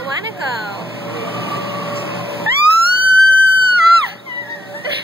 don't want to go. Ah!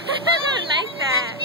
I don't like that.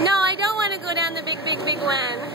No, I don't want to go down the big, big, big one.